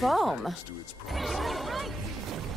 foam.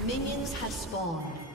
Minions have spawned.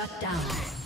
Shut down.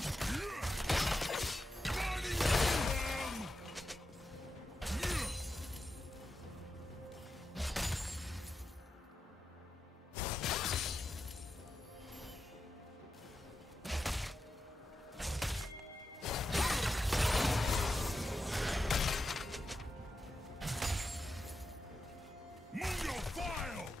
File!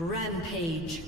Rampage.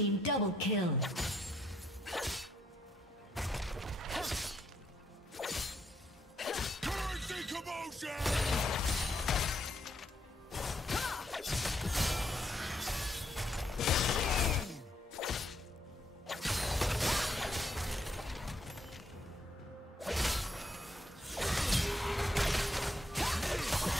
Team double kill.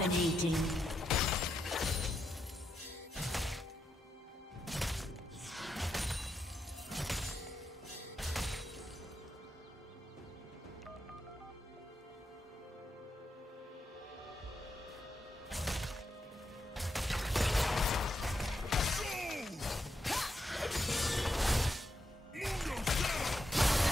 Dominating.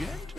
legend?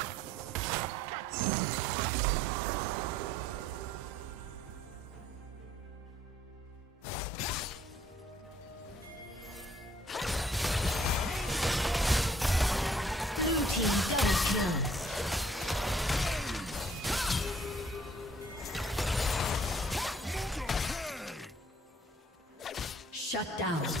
Shut down.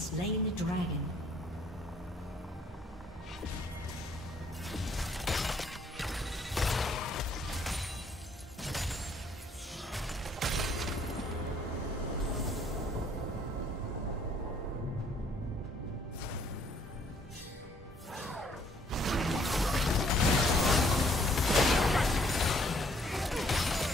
Slain the dragon.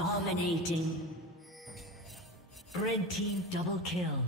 Dominating. Red team double kill.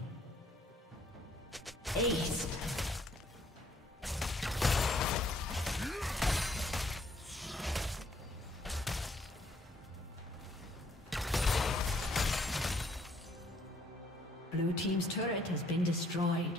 Ace. Blue team's turret has been destroyed.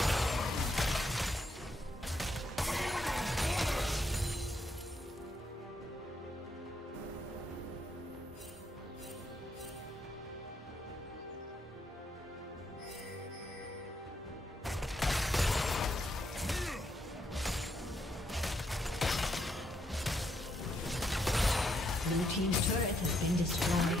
Team's turret has been destroyed.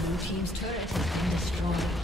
Blue team's turret has been destroyed.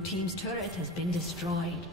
Blue team's turret has been destroyed.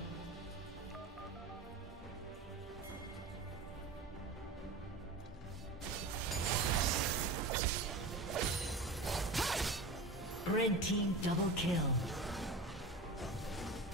Red team double kill.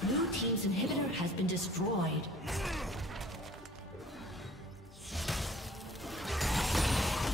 Blue team's inhibitor has been destroyed.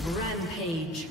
Rampage.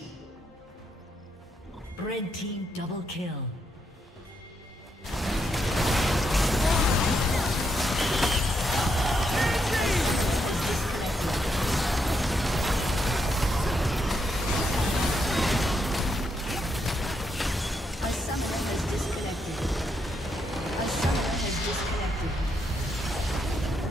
Red team double kill.